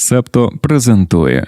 Септо презентує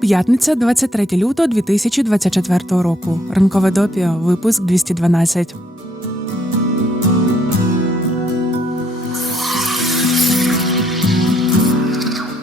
П'ятниця, 23 лютого 2024 року. Ранкове допіо, випуск 212.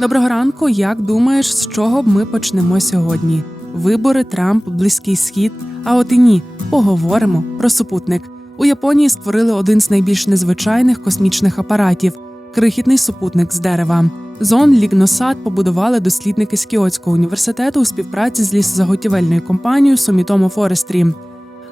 Доброго ранку. Як думаєш, з чого б ми почнемо сьогодні? Вибори, Трамп, Близький Схід. А от і ні, поговоримо про супутник. У Японії створили один з найбільш незвичайних космічних апаратів крихітний супутник з дерева. Зон Лігносад побудували дослідники з Кіотського університету у співпраці з лісозаготівельною компанією Sumitomo Forestry.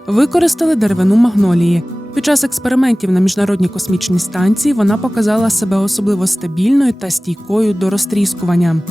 Використали деревину магнолії. Під час експериментів на міжнародній космічній станції вона показала себе особливо стабільною та стійкою до розтріскування.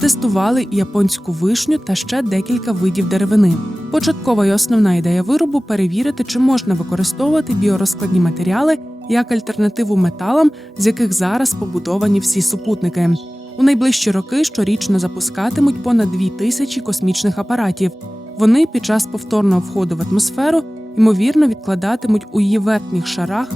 Тестували японську вишню та ще декілька видів деревини. Початкова і основна ідея виробу перевірити, чи можна використовувати біорозкладні матеріали як альтернативу металам, з яких зараз побудовані всі супутники. У найближчі роки щорічно запускатимуть понад дві тисячі космічних апаратів. Вони під час повторного входу в атмосферу ймовірно відкладатимуть у її верхніх шарах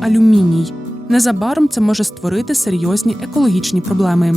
алюміній. Незабаром це може створити серйозні екологічні проблеми.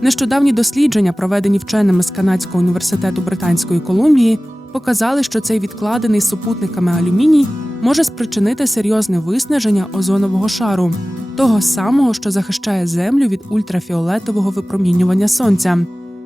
Нещодавні дослідження, проведені вченими з Канадського університету Британської Колумбії, показали, що цей відкладений супутниками алюміній може спричинити серйозне виснаження озонового шару, того самого, що захищає землю від ультрафіолетового випромінювання сонця.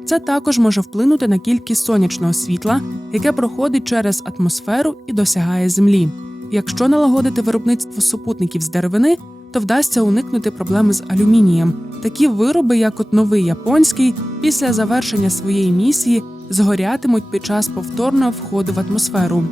Це також може вплинути на кількість сонячного світла, яке проходить через атмосферу і досягає землі. Якщо налагодити виробництво супутників з деревини, то вдасться уникнути проблеми з алюмінієм. Такі вироби, як от новий японський, після завершення своєї місії згорятимуть під час повторного входу в атмосферу.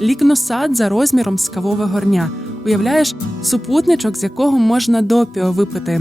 Лікносад за розміром з кавове горня. Уявляєш, супутничок, з якого можна допіо випити.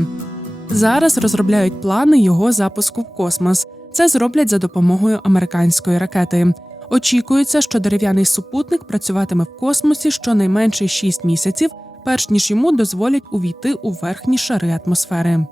Зараз розробляють плани його запуску в космос. Це зроблять за допомогою американської ракети. Очікується, що дерев'яний супутник працюватиме в космосі щонайменше 6 місяців, перш ніж йому дозволять увійти у верхні шари атмосфери.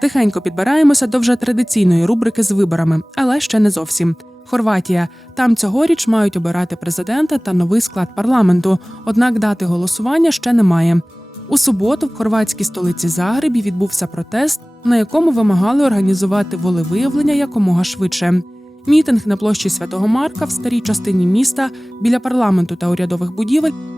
Тихенько підбираємося до вже традиційної рубрики з виборами, але ще не зовсім. Хорватія там цьогоріч мають обирати президента та новий склад парламенту. Однак дати голосування ще немає. У суботу в хорватській столиці Загребі відбувся протест, на якому вимагали організувати волевиявлення якомога швидше. Мітинг на площі Святого Марка в старій частині міста біля парламенту та урядових будівель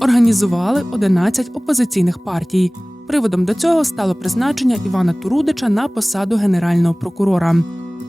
організували 11 опозиційних партій. Приводом до цього стало призначення Івана Турудича на посаду генерального прокурора.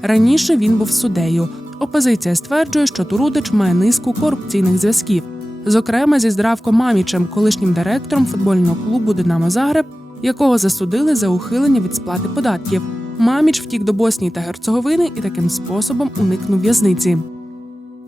Раніше він був суддею. Опозиція стверджує, що Турудич має низку корупційних зв'язків, зокрема зі Здравко Мамічем, колишнім директором футбольного клубу Динамо Загреб, якого засудили за ухилення від сплати податків. Маміч втік до Боснії та Герцеговини і таким способом уникнув в'язниці.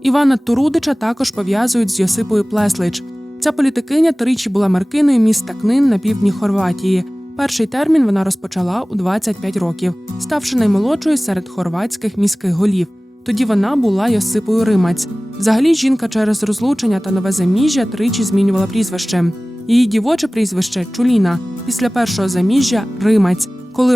Івана Турудича також пов'язують з Йосипою Плеслич. Ця політикиня тричі була меркиною міста Книн на півдні Хорватії. Перший термін вона розпочала у 25 років, ставши наймолодшою серед хорватських міських голів. Тоді вона була Йосипою Римаць. Взагалі, жінка через розлучення та нове заміжжя тричі змінювала прізвище. Її дівоче прізвище Чуліна. Після першого заміжжя Римаць. Коли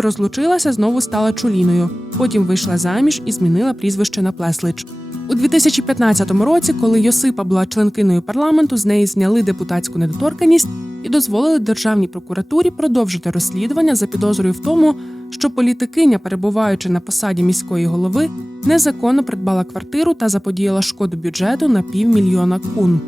розлучилася, знову стала Чуліною. Потім вийшла заміж і змінила прізвище на Плеслич. У 2015 році, коли Йосипа була членкиною парламенту, з неї зняли депутатську недоторканність і дозволили державній прокуратурі продовжити розслідування за підозрою в тому, що політикиня, перебуваючи на посаді міської голови, незаконно придбала квартиру та заподіяла шкоду бюджету на півмільйона кун.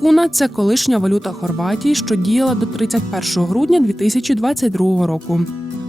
Куна це колишня валюта Хорватії, що діяла до 31 грудня 2022 року.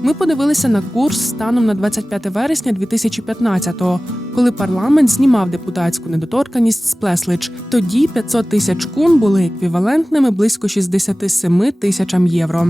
Ми подивилися на курс станом на 25 вересня 2015-го, коли парламент знімав депутатську недоторканність з Плеслич. Тоді 500 тисяч кун були еквівалентними близько 67 тисячам євро.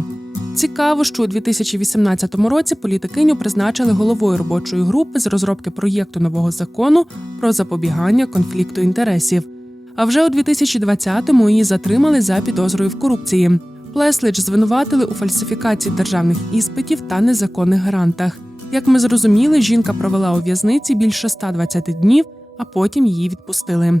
Цікаво, що у 2018 році політикиню призначили головою робочої групи з розробки проєкту нового закону про запобігання конфлікту інтересів. А вже у 2020-му її затримали за підозрою в корупції. Плеслич звинуватили у фальсифікації державних іспитів та незаконних грантах. Як ми зрозуміли, жінка провела у в'язниці більше 120 днів, а потім її відпустили.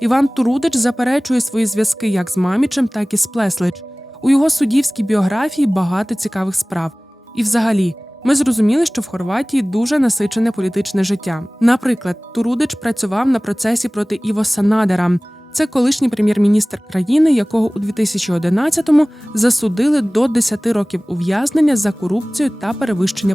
Іван Турудич заперечує свої зв'язки як з Мамічем, так і з Плеслич. У його суддівській біографії багато цікавих справ. І, взагалі, Ми зрозуміли, що в Хорватії дуже насичене політичне життя. Наприклад, Турудич працював на процесі проти Іво Санадера. Це колишній прем'єр-міністр країни, якого у 2011-му засудили до 10 років ув'язнення за корупцію та перевищення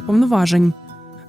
повноважень.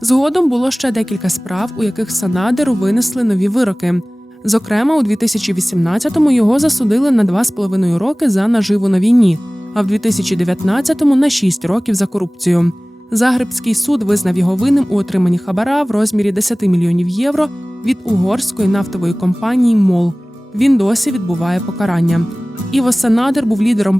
Згодом було ще декілька справ, у яких Санадеру винесли нові вироки. Зокрема, у 2018-му його засудили на 2,5 роки за наживу на війні, а в 2019-му на 6 років за корупцію. Загребський суд визнав його винним у отриманні хабара в розмірі 10 мільйонів євро від угорської нафтової компанії МОЛ. Він досі відбуває покарання. Іво Санадер був лідером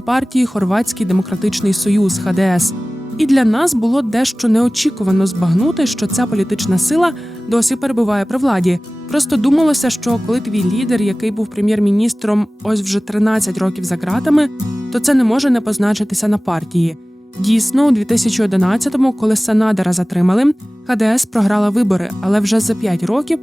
партії Хорватський демократичний союз ХДС. І для нас було дещо неочікувано збагнути, що ця політична сила досі перебуває при владі. Просто думалося, що коли твій лідер, який був прем'єр-міністром ось вже 13 років за ґратами, то це не може не позначитися на партії. Дійсно, у 2011-му, коли Санадера затримали, ХДС програла вибори, але вже за 5 років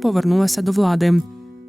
повернулася до влади.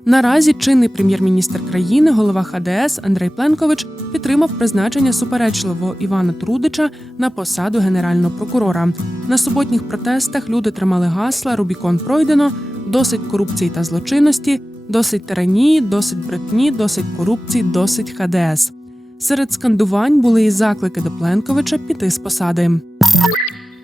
Наразі чинний прем'єр-міністр країни, голова ХДС Андрей Пленкович підтримав призначення суперечливого Івана Трудича на посаду генерального прокурора. На суботніх протестах люди тримали гасла Рубікон пройдено, досить корупції та злочинності, досить тиранії, досить брехні, досить корупції, досить ХДС. Серед скандувань були і заклики до Пленковича піти з посади.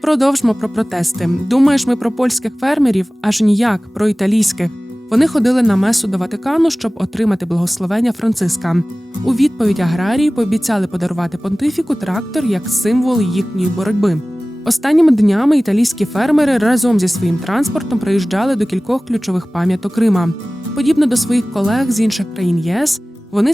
Продовжмо про протести. Думаєш, ми про польських фермерів? Аж ніяк про італійських. Вони ходили на месу до Ватикану, щоб отримати благословення Франциска. У відповідь аграрії пообіцяли подарувати понтифіку трактор як символ їхньої боротьби. Останніми днями італійські фермери разом зі своїм транспортом приїжджали до кількох ключових пам'яток Рима. Подібно до своїх колег з інших країн ЄС, вони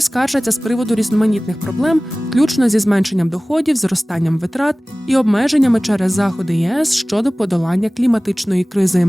скаржаться з приводу різноманітних проблем, включно зі зменшенням доходів, зростанням витрат і обмеженнями через заходи ЄС щодо подолання кліматичної кризи.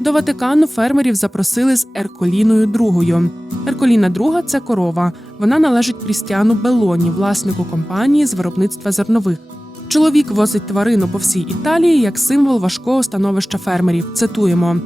До Ватикану фермерів запросили з Ерколіною другою. Ерколіна друга це корова. Вона належить Крістіану Белоні, власнику компанії з виробництва зернових. Чоловік возить тварину по всій Італії як символ важкого становища фермерів. Цитуємо.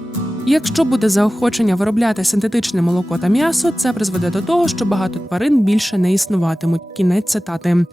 Якщо буде заохочення виробляти синтетичне молоко та м'ясо, це призведе до того, що багато тварин більше не існуватимуть. Кінець цитати.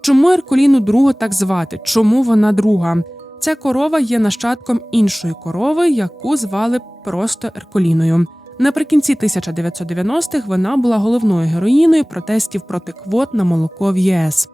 Чому Ерколіну другу так звати? Чому вона друга? Ця корова є нащадком іншої корови, яку звали просто Ерколіною. Наприкінці 1990-х вона була головною героїною протестів проти квот на молоко в ЄС.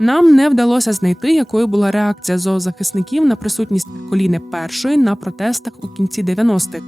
Нам не вдалося знайти, якою була реакція зоозахисників на присутність Ерколіни першої на протестах у кінці 90-х.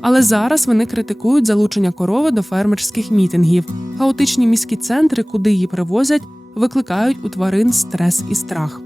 Але зараз вони критикують залучення корови до фермерських мітингів. Хаотичні міські центри, куди її привозять, викликають у тварин стрес і страх.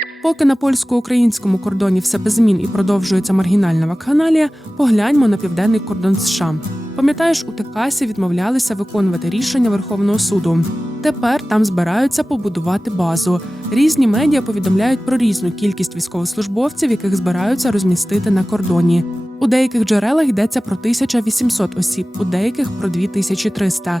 Поки на польсько-українському кордоні все без змін і продовжується маргінальна вакханалія, погляньмо на південний кордон США. Пам'ятаєш, у Техасі відмовлялися виконувати рішення Верховного суду. Тепер там збираються побудувати базу. Різні медіа повідомляють про різну кількість військовослужбовців, яких збираються розмістити на кордоні. У деяких джерелах йдеться про 1800 осіб, у деяких про 2300.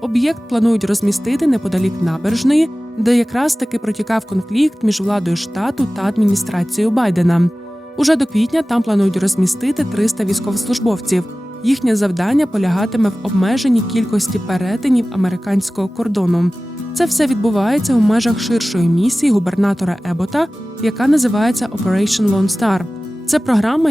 Об'єкт планують розмістити неподалік набережної, де якраз таки протікав конфлікт між владою штату та адміністрацією Байдена. Уже до квітня там планують розмістити 300 військовослужбовців. Їхнє завдання полягатиме в обмеженні кількості перетинів американського кордону. Це все відбувається у межах ширшої місії губернатора Ебота, яка називається Operation Lone Star. Це програма,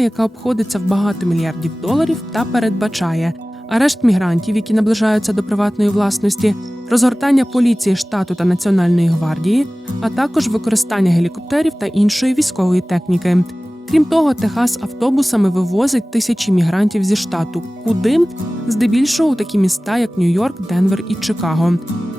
яка обходиться в багато мільярдів доларів та передбачає арешт мігрантів, які наближаються до приватної власності, розгортання поліції штату та національної гвардії, а також використання гелікоптерів та іншої військової техніки. Крім того, Техас автобусами вивозить тисячі мігрантів зі штату, куди здебільшого у такі міста, як Нью-Йорк, Денвер і Чикаго.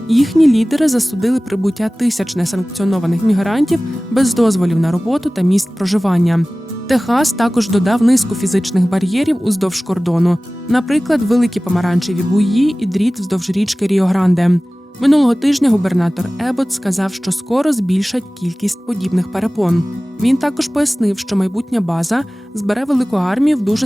Їхні лідери засудили прибуття тисяч несанкціонованих мігрантів без дозволів на роботу та місць проживання. Техас також додав низку фізичних бар'єрів уздовж кордону, наприклад, великі помаранчеві буї і дріт вздовж річки Ріо-Гранде. Минулого тижня губернатор Ебот сказав, що скоро збільшать кількість подібних перепон. Він також пояснив, що майбутня база збере велику армію в дуже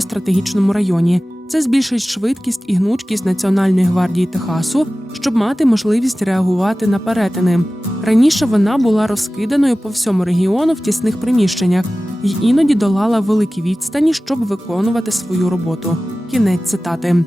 стратегічному районі. Це збільшить швидкість і гнучкість Національної гвардії Техасу, щоб мати можливість реагувати на перетини. Раніше вона була розкиданою по всьому регіону в тісних приміщеннях і іноді долала великі відстані, щоб виконувати свою роботу. Кінець цитати.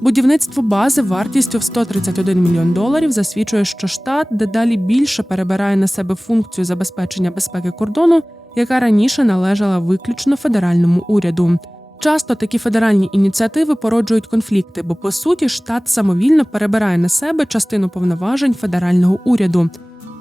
Будівництво бази вартістю в 131 мільйон доларів засвідчує, що штат дедалі більше перебирає на себе функцію забезпечення безпеки кордону яка раніше належала виключно федеральному уряду. Часто такі федеральні ініціативи породжують конфлікти, бо по суті штат самовільно перебирає на себе частину повноважень федерального уряду.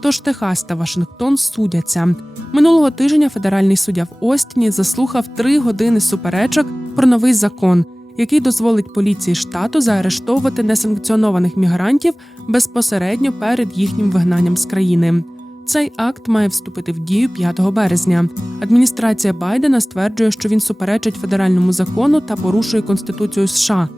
Тож Техас та Вашингтон судяться. Минулого тижня федеральний суддя в Остіні заслухав три години суперечок про новий закон, який дозволить поліції штату заарештовувати несанкціонованих мігрантів безпосередньо перед їхнім вигнанням з країни. Цей акт має вступити в дію 5 березня. Адміністрація Байдена стверджує, що він суперечить федеральному закону та порушує Конституцію США,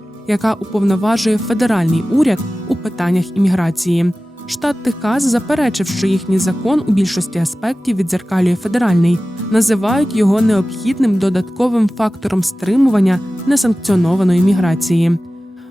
яка уповноважує федеральний уряд у питаннях імміграції. Штат Техас заперечив, що їхній закон у більшості аспектів відзеркалює федеральний, називають його необхідним додатковим фактором стримування несанкціонованої міграції.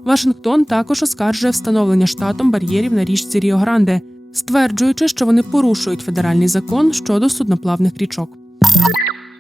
Вашингтон також оскаржує встановлення штатом бар'єрів на річці Ріо Гранде, стверджуючи, що вони порушують федеральний закон щодо судноплавних річок.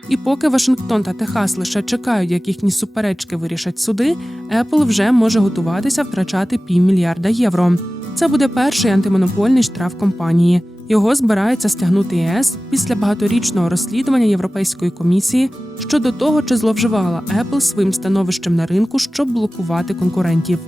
І поки Вашингтон та Техас лише чекають, як їхні суперечки вирішать суди, Apple вже може готуватися втрачати півмільярда євро. Це буде перший антимонопольний штраф компанії. Його збирається стягнути ЄС після багаторічного розслідування Європейської комісії щодо того, чи зловживала Apple своїм становищем на ринку, щоб блокувати конкурентів.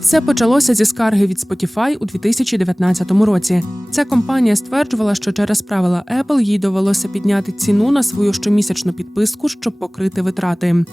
Все почалося зі скарги від Spotify у 2019 році. Ця компанія стверджувала, що через правила Apple їй довелося підняти ціну на свою щомісячну підписку, щоб покрити витрати.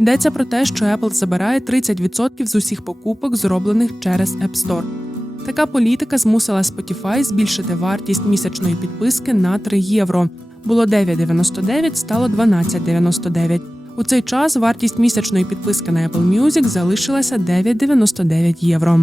Йдеться про те, що Apple забирає 30% з усіх покупок, зроблених через App Store. Така політика змусила Spotify збільшити вартість місячної підписки на 3 євро. Було 9,99, стало 12,99. У цей час вартість місячної підписки на Apple Music залишилася 9,99 євро.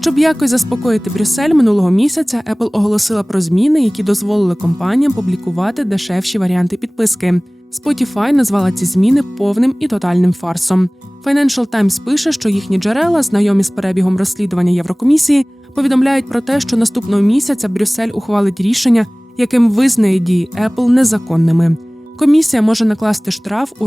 Щоб якось заспокоїти Брюссель минулого місяця, Apple оголосила про зміни, які дозволили компаніям публікувати дешевші варіанти підписки. Spotify назвала ці зміни повним і тотальним фарсом. Financial Times пише, що їхні джерела, знайомі з перебігом розслідування Єврокомісії, повідомляють про те, що наступного місяця Брюссель ухвалить рішення, яким визнає дії Apple незаконними. Комісія може накласти штраф у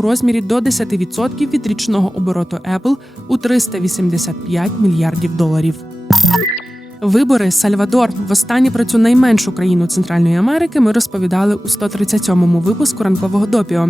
розмірі до 10% від річного обороту Apple у 385 мільярдів доларів. Вибори Сальвадор востаннє про цю найменшу країну Центральної Америки ми розповідали у 137-му випуску ранкового допіо.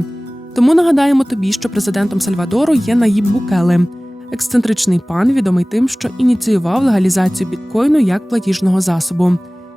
Тому нагадаємо тобі, що президентом Сальвадору є Наїб Букеле, ексцентричний пан, відомий тим, що ініціював легалізацію біткоїну як платіжного засобу.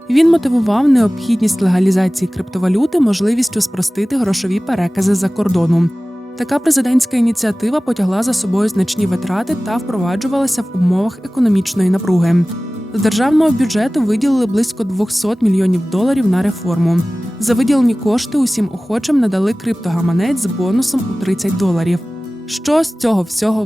Він мотивував необхідність легалізації криптовалюти можливістю спростити грошові перекази за кордоном. Така президентська ініціатива потягла за собою значні витрати та впроваджувалася в умовах економічної напруги. З державного бюджету виділили близько 200 мільйонів доларів на реформу. За виділені кошти усім охочим надали криптогаманець з бонусом у 30 доларів. Що з цього всього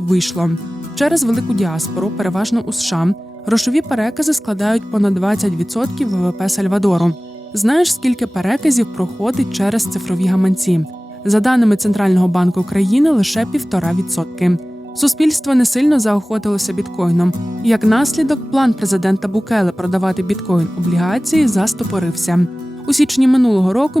вийшло? Через велику діаспору, переважно у США, грошові перекази складають понад 20% ВВП Сальвадору. Знаєш, скільки переказів проходить через цифрові гаманці? За даними Центрального банку України, лише 1,5%. Суспільство не сильно заохотилося біткоїном. Як наслідок, план президента Букеле продавати біткоін облігації застопорився. У січні минулого року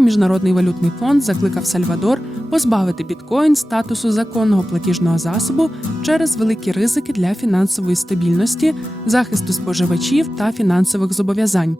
Міжнародний валютний фонд закликав Сальвадор позбавити біткоін статусу законного платіжного засобу через великі ризики для фінансової стабільності, захисту споживачів та фінансових зобов'язань.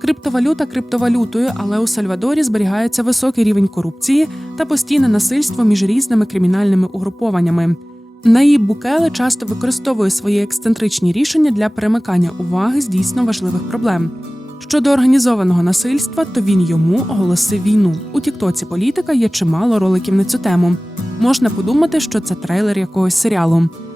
Криптовалюта криптовалютою, але у Сальвадорі зберігається високий рівень корупції та постійне насильство між різними кримінальними угрупованнями. Наїб Букеле часто використовує свої ексцентричні рішення для перемикання уваги з дійсно важливих проблем. Щодо організованого насильства, то він йому оголосив війну. У Тіктоці політика є чимало роликів на цю тему. Можна подумати, що це трейлер якогось серіалу.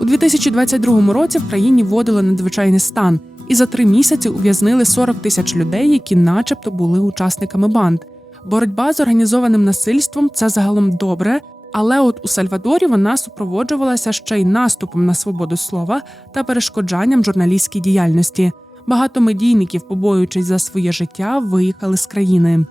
У 2022 році в країні вводили надзвичайний стан, і за три місяці ув'язнили 40 тисяч людей, які, начебто, були учасниками банд. Боротьба з організованим насильством це загалом добре, але от у Сальвадорі вона супроводжувалася ще й наступом на свободу слова та перешкоджанням журналістській діяльності. Багато медійників, побоюючись за своє життя, виїхали з країни.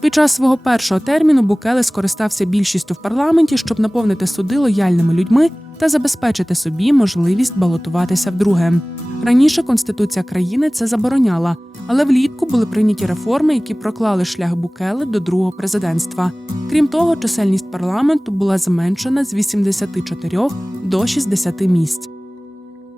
Під час свого першого терміну Букеле скористався більшістю в парламенті, щоб наповнити суди лояльними людьми та забезпечити собі можливість балотуватися вдруге. Раніше конституція країни це забороняла, але влітку були прийняті реформи, які проклали шлях Букеле до другого президентства. Крім того, чисельність парламенту була зменшена з 84 до 60 місць.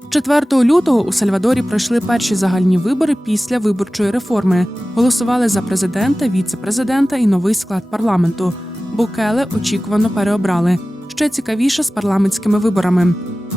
4 лютого у Сальвадорі пройшли перші загальні вибори після виборчої реформи. Голосували за президента, віце-президента і новий склад парламенту. Букеле очікувано переобрали. Ще цікавіше з парламентськими виборами.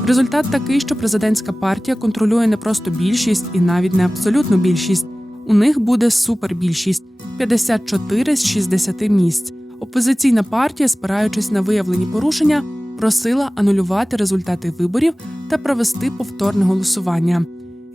Результат такий, що президентська партія контролює не просто більшість і навіть не абсолютну більшість. У них буде супербільшість 54 з 60 місць. Опозиційна партія, спираючись на виявлені порушення, просила анулювати результати виборів та провести повторне голосування.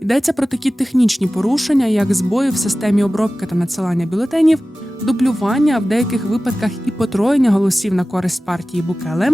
Йдеться про такі технічні порушення, як збої в системі обробки та надсилання бюлетенів, дублювання, а в деяких випадках і потроєння голосів на користь партії Букеле,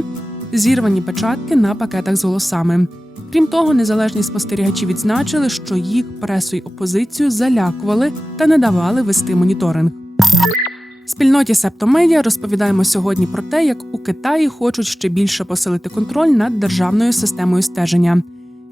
зірвані печатки на пакетах з голосами. Крім того, незалежні спостерігачі відзначили, що їх пресу й опозицію залякували та не давали вести моніторинг. Спільноті Септомедіа розповідаємо сьогодні про те, як у Китаї хочуть ще більше посилити контроль над державною системою стеження.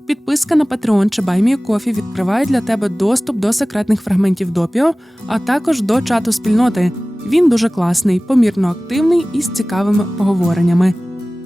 Підписка на Patreon чи BuyMeACoffee відкриває для тебе доступ до секретних фрагментів допіо, а також до чату спільноти. Він дуже класний, помірно активний і з цікавими поговореннями.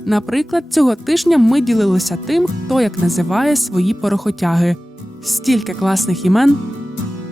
Наприклад, цього тижня ми ділилися тим, хто як називає свої порохотяги. Стільки класних імен.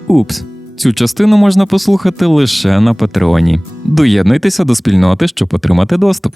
Упс. Цю частину можна послухати лише на Патреоні. Доєднуйтеся до спільноти, щоб отримати доступ.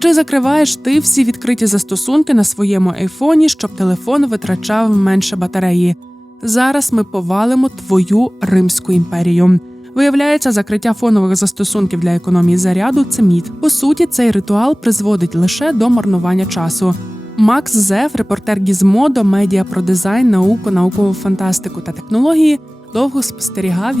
Чи закриваєш ти всі відкриті застосунки на своєму айфоні, щоб телефон витрачав менше батареї? Зараз ми повалимо твою Римську імперію. Виявляється, закриття фонових застосунків для економії заряду це міт. По суті, цей ритуал призводить лише до марнування часу. Макс Зеф, репортер Гізмодо, медіа про дизайн, науку, наукову фантастику та технології, довго спостерігав,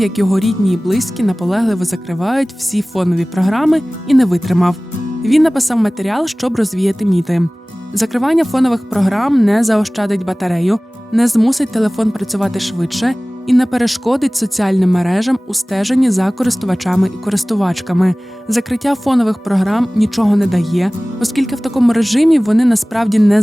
як його рідні і близькі наполегливо закривають всі фонові програми і не витримав. Він написав матеріал, щоб розвіяти міти. Закривання фонових програм не заощадить батарею, не змусить телефон працювати швидше і не перешкодить соціальним мережам у стеженні за користувачами і користувачками. Закриття фонових програм нічого не дає, оскільки в такому режимі вони насправді не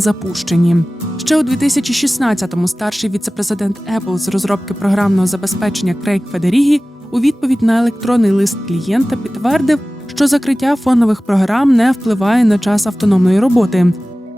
запущені. Ще у 2016-му старший віцепрезидент Apple з розробки програмного забезпечення Крейг Федерігі у відповідь на електронний лист клієнта підтвердив, що закриття фонових програм не впливає на час автономної роботи.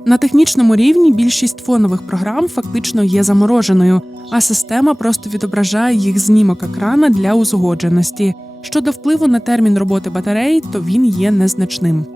На технічному рівні більшість фонових програм фактично є замороженою, а система просто відображає їх знімок екрана для узгодженості. Щодо впливу на термін роботи батареї, то він є незначним.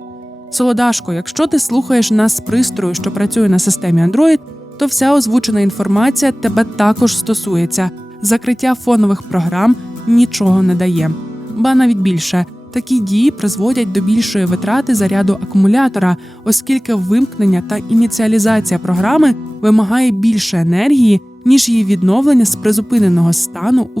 Солодашко, якщо ти слухаєш нас з пристрою, що працює на системі Android, то вся озвучена інформація тебе також стосується. Закриття фонових програм нічого не дає. Ба навіть більше. Такі дії призводять до більшої витрати заряду акумулятора, оскільки вимкнення та ініціалізація програми вимагає більше енергії, ніж її відновлення з призупиненого стану у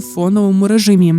фоновому режимі.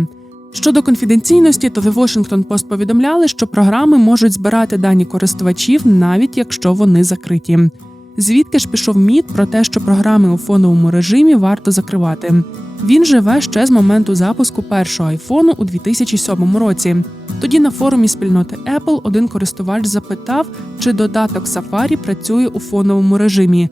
Щодо конфіденційності, то The Washington Post повідомляли, що програми можуть збирати дані користувачів, навіть якщо вони закриті. Звідки ж пішов міт про те, що програми у фоновому режимі варто закривати? Він живе ще з моменту запуску першого айфону у 2007 році. Тоді на форумі спільноти Apple один користувач запитав, чи додаток Safari працює у фоновому режимі.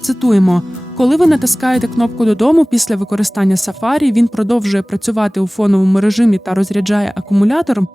Цитуємо: коли ви натискаєте кнопку додому після використання Safari, він продовжує працювати у фоновому режимі та розряджає акумулятор.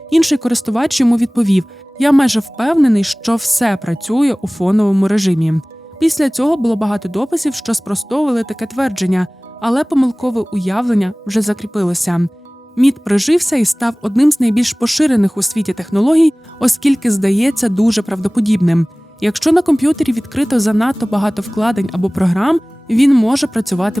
Інший користувач йому відповів: Я майже впевнений, що все працює у фоновому режимі. Після цього було багато дописів, що спростовували таке твердження, але помилкове уявлення вже закріпилося. Міт прижився і став одним з найбільш поширених у світі технологій, оскільки здається дуже правдоподібним. Якщо на комп'ютері відкрито занадто багато вкладень або програм, він може працювати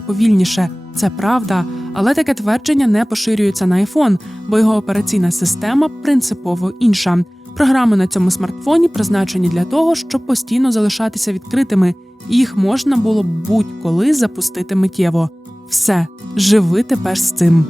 повільніше. Це правда, але таке твердження не поширюється на iPhone, бо його операційна система принципово інша. Програми на цьому смартфоні призначені для того, щоб постійно залишатися відкритими, і їх можна було будь-коли запустити миттєво. Все, живи тепер з цим.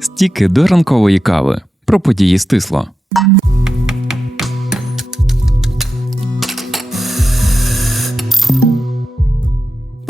Стіки до ранкової кави. Про події стисло.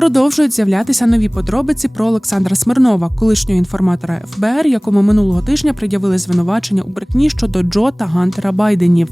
Продовжують з'являтися нові подробиці про Олександра Смирнова, колишнього інформатора ФБР, якому минулого тижня пред'явили звинувачення у брехні щодо Джо та Гантера Байденів.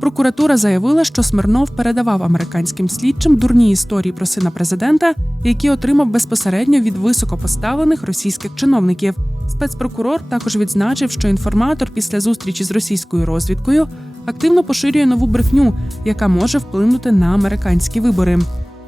Прокуратура заявила, що Смирнов передавав американським слідчим дурні історії про сина президента, які отримав безпосередньо від високопоставлених російських чиновників. Спецпрокурор також відзначив, що інформатор після зустрічі з російською розвідкою активно поширює нову брехню, яка може вплинути на американські вибори.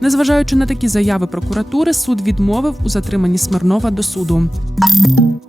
Незважаючи на такі заяви прокуратури, суд відмовив у затриманні Смирнова до суду.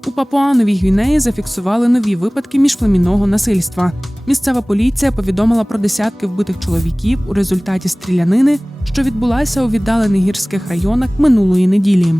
У Папуановій Гвінеї зафіксували нові випадки міжплемінного насильства. Місцева поліція повідомила про десятки вбитих чоловіків у результаті стрілянини, що відбулася у віддалених гірських районах минулої неділі.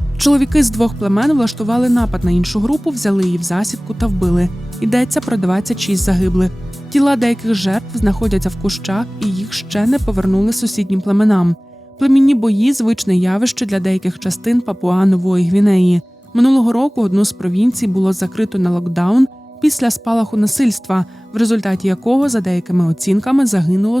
Чоловіки з двох племен влаштували напад на іншу групу, взяли її в засідку та вбили. Йдеться про 26 загиблих. Тіла деяких жертв знаходяться в кущах, і їх ще не повернули сусіднім племенам. Племінні бої звичне явище для деяких частин Папуа Нової Гвінеї. Минулого року одну з провінцій було закрито на локдаун після спалаху насильства, в результаті якого, за деякими оцінками, загинуло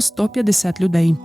150 людей.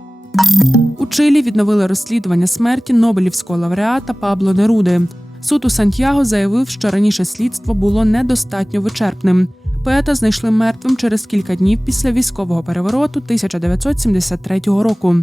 У Чилі відновили розслідування смерті Нобелівського лауреата Пабло Неруди. Суд у Сантьяго заявив, що раніше слідство було недостатньо вичерпним. Поета знайшли мертвим через кілька днів після військового перевороту 1973 року.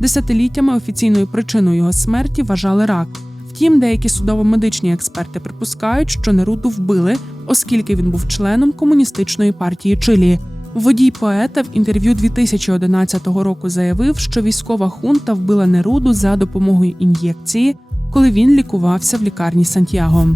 Десятиліттями офіційною причиною його смерті вважали рак. Втім, деякі судово-медичні експерти припускають, що Неруду вбили, оскільки він був членом комуністичної партії Чилі. Водій поета в інтерв'ю 2011 року заявив, що військова хунта вбила Неруду за допомогою ін'єкції, коли він лікувався в лікарні Сантьяго.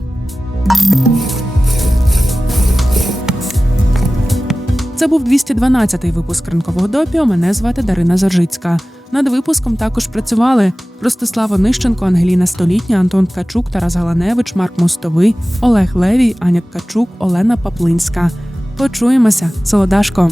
Це був 212-й випуск ранкового допіо. Мене звати Дарина Заржицька. Над випуском також працювали Ростислава Нищенко, Ангеліна Столітня, Антон Ткачук, Тарас Галаневич, Марк Мостовий, Олег Левій, Аня Ткачук, Олена Паплинська. Почуємося, солодашко.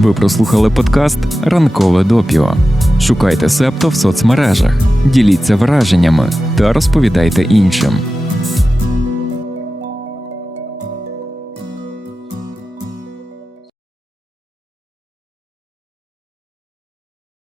Ви прослухали подкаст Ранкове допіо. Шукайте Септо в соцмережах, діліться враженнями та розповідайте іншим.